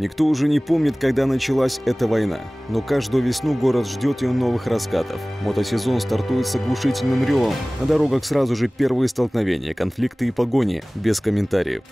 Никто уже не помнит, когда началась эта война, но каждую весну город ждет ее новых раскатов. Мотосезон стартует с оглушительным ревом, на дорогах сразу же первые столкновения, конфликты и погони, без комментариев.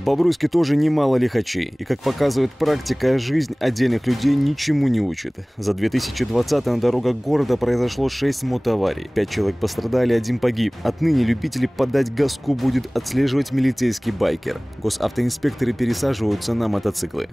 В Бобруйске тоже немало лихачей, и, как показывает практика, жизнь отдельных людей ничему не учит. За 2020 на дорогах города произошло 6 мотоаварий, 5 человек пострадали, один погиб. Отныне любители подать газку будет отслеживать милицейский байкер. Госавтоинспекторы пересаживаются на мотоциклы.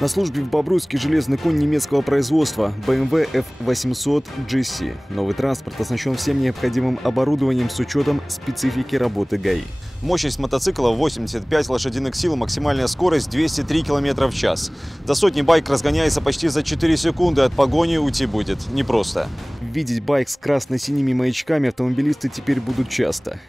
На службе в Бобруйске железный конь немецкого производства BMW F800 GC. Новый транспорт оснащен всем необходимым оборудованием с учетом специфики работы ГАИ. Мощность мотоцикла 85 лошадиных сил, максимальная скорость 203 км в час. До сотни байк разгоняется почти за 4 секунды, от погони уйти будет непросто. Видеть байк с красно-синими маячками автомобилисты теперь будут часто.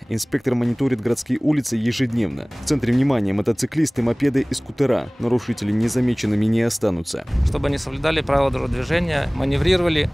Инспектор мониторит городские улицы ежедневно. В центре внимания мотоциклисты, мопеды и скутера. Нарушители незамеченными не останутся. Чтобы они соблюдали правила дорожного движения, маневрировали,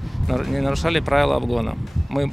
не нарушали правила обгона. Мы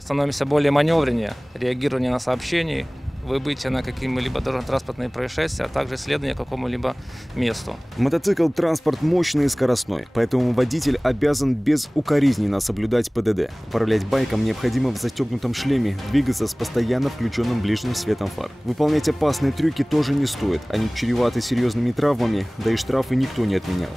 становимся более маневреннее, реагирование на сообщения, выбытие на какие-либо дорожно-транспортные происшествия, а также следование к какому-либо месту. Мотоцикл – транспорт мощный и скоростной, поэтому водитель обязан безукоризненно соблюдать ПДД. Управлять байком необходимо в застегнутом шлеме, двигаться с постоянно включенным ближним светом фар. Выполнять опасные трюки тоже не стоит, они чреваты серьезными травмами, да и штрафы никто не отменял.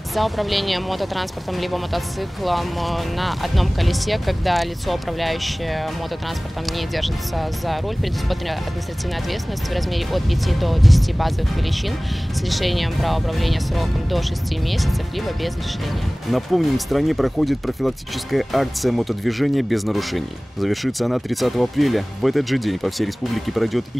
За управление мототранспортом либо мотоциклом э, на одном колесе, когда лицо, управляющее мототранспортом, не держится за руль, предусмотрено административное административная ответственность в размере от 5 до 10 базовых величин с лишением права управления сроком до 6 месяцев, либо без лишения. Напомним, в стране проходит профилактическая акция мотодвижения без нарушений. Завершится она 30 апреля. В этот же день по всей республике пройдет и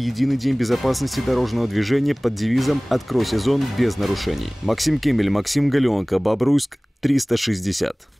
единый день безопасности дорожного движения под девизом «Открой сезон без нарушений». Максим Кемель, Максим Галенко, Бобруйск, 360.